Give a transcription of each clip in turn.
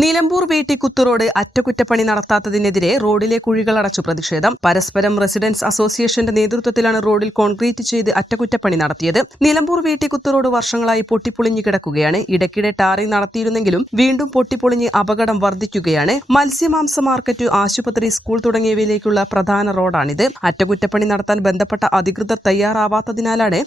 നിലമ്പൂർ വീട്ടി റോഡ് അറ്റകുറ്റപ്പണി നടത്താത്തതിനെതിരെ റോഡിലെ കുഴികൾ അടച്ചു പ്രതിഷേധം. പരസ്പരം റെസിഡൻസ് അസോസിയേഷന്റെ നേതൃത്വത്തിലാണ് റോഡിൽ കോൺക്രീറ്റ് ചെയ്ത് അറ്റകുറ്റപ്പണി നടത്തിയത്. നിലമ്പൂർ വീട്ടി റോഡ് വർഷങ്ങളായി പൊട്ടിപ്പൊളിഞ്ഞു കിടക്കുകയാണ്. ഇടയ്ക്കിടെ ടാറിംഗ് നടത്തിയിരുന്നെങ്കിലും വീണ്ടും പൊട്ടിപ്പൊളിഞ്ഞ് അപകടം വർദ്ധിക്കുകയാണ്. മത്സ്യമാംസ മാർക്കറ്റ് ആശുപത്രി സ്കൂൾ തുടങ്ങിയവയിലേക്കുള്ള പ്രധാന റോഡാണിത്. അറ്റകുറ്റപ്പണി നടത്താൻ ബന്ധപ്പെട്ട അധികൃതർ തയ്യാറാവാത്തതിനാലാണ്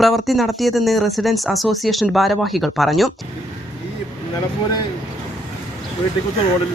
പ്രവൃത്തി നടത്തിയതെന്ന് റെസിഡൻസ് അസോസിയേഷൻ ഭാരവാഹികൾ പറഞ്ഞു. വീട്ടിക്കുത്ത് റോഡിൽ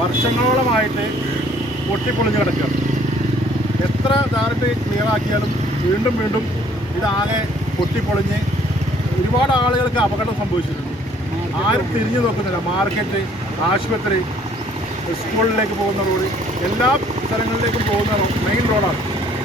വർഷങ്ങളോളമായിട്ട് പൊട്ടിപ്പൊളിഞ്ഞ് കിടക്കുകയാണ്. എത്ര ധാരട്ട് ക്ലിയർ ആക്കിയാലും വീണ്ടും വീണ്ടും ഇതാകെ പൊട്ടിപ്പൊളിഞ്ഞ് ഒരുപാട് ആളുകൾക്ക് അപകടം സംഭവിച്ചിട്ടുണ്ട്. ആരും തിരിഞ്ഞു നോക്കുന്നില്ല. മാർക്കറ്റ് ആശുപത്രി സ്കൂളിലേക്ക് പോകുന്ന റോഡ് എല്ലാ സ്ഥലങ്ങളിലേക്കും പോകുന്ന മെയിൻ റോഡാണ്.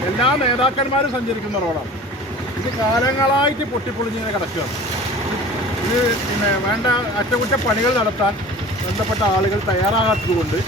എല്ലാ നേതാക്കന്മാരും സഞ്ചരിക്കുന്ന റോഡാണ്. ഇത് കാലങ്ങളായിട്ട് പൊട്ടിപ്പൊളിഞ്ഞ് കിടക്കുകയാണ്. ഇത് പിന്നെ വേണ്ട അറ്റകുറ്റപ്പണികൾ നടത്താൻ ബന്ധപ്പെട്ട ആളുകൾ തയ്യാറാകാത്തതുകൊണ്ട്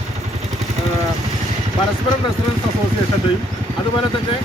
പരസ്പരം റെസിഡൻസ് അസോസിയേഷന്റെയും അതുപോലെ തന്നെ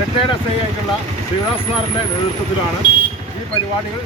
റിട്ടയർഡ് എസ് ഐ ആയിട്ടുള്ള ശ്രീനിവാസ് സാറിന്റെ നേതൃത്വത്തിലാണ് ഈ പരിപാടികൾ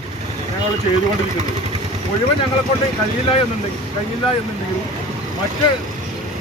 ഞങ്ങൾ ചെയ്തുകൊണ്ടിരിക്കുന്നത്. മുഴുവൻ ഞങ്ങളെക്കൊണ്ട് കഴിയില്ല എന്നുണ്ടെങ്കിൽ കഴിയില്ല എന്നുണ്ടെങ്കിലും മറ്റ്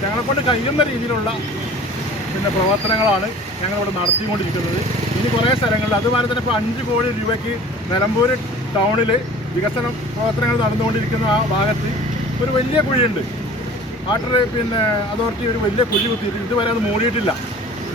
ഞങ്ങളെക്കൊണ്ട് കഴിയുന്ന രീതിയിലുള്ള പിന്നെ പ്രവർത്തനങ്ങളാണ് ഞങ്ങളിവിടെ നടത്തിക്കൊണ്ടിരിക്കുന്നത്. ഇനി കുറേ സ്ഥലങ്ങളിൽ അതുപോലെ തന്നെ ഇപ്പോൾ അഞ്ച് കോടി രൂപയ്ക്ക് നിലമ്പൂർ ടൗണിൽ വികസന പ്രവർത്തനങ്ങൾ നടന്നുകൊണ്ടിരിക്കുന്ന ആ ഭാഗത്ത് ഒരു വലിയ കുഴിയുണ്ട്. വാട്ടർ പിന്നെ അതോറിറ്റി ഒരു വലിയ കുഴി കുത്തിയിട്ട് ഇതുവരെ അത് മൂടിയിട്ടില്ല.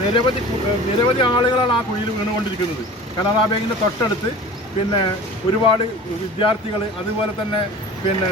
നിരവധി നിരവധി ആളുകളാണ് ആ കുഴിയിൽ വീണുകൊണ്ടിരിക്കുന്നത്. കനറ ബാങ്കിന്റെ തൊട്ടടുത്ത് പിന്നെ ഒരുപാട് വിദ്യാർത്ഥികൾ അതുപോലെ തന്നെ പിന്നെ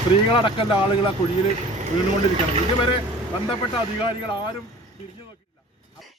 സ്ത്രീകളടക്കം ആളുകൾ ആ കുഴിയിൽ വീണുകൊണ്ടിരിക്കണം ഇതുവരെ ബന്ധപ്പെട്ട അധികാരികൾ ആരും തിരിഞ്ഞു നോക്കിയില്ല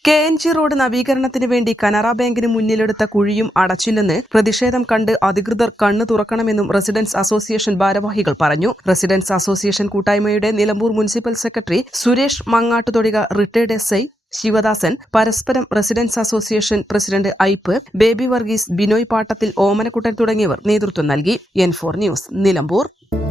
കെ എൻ ജി റോഡ് നവീകരണത്തിന് വേണ്ടി കനറ ബാങ്കിന് മുന്നിലെടുത്ത കുഴിയും അടച്ചില്ലെന്ന് പ്രതിഷേധം കണ്ട് അധികൃതർ കണ്ണു തുറക്കണമെന്നും റെസിഡൻസ് അസോസിയേഷൻ ഭാരവാഹികൾ പറഞ്ഞു. റെസിഡൻസ് അസോസിയേഷൻ കൂട്ടായ്മയുടെ Nilambur municipal secretary Suresh Mangattuthodika retired S I Sivadasan പരസ്പരം residence association president Ipe Baby Varghese Binoy Pattathil Omanakuttan തുടങ്ങിയവർ നേതൃത്വം നൽകി. N four news Nilambur.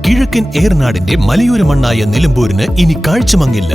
കിഴക്കൻ ഏർനാടിന്റെ മലയോര മണ്ണായ നിലമ്പൂരിന് ഇനി കാഴ്ചമങ്ങില്ല.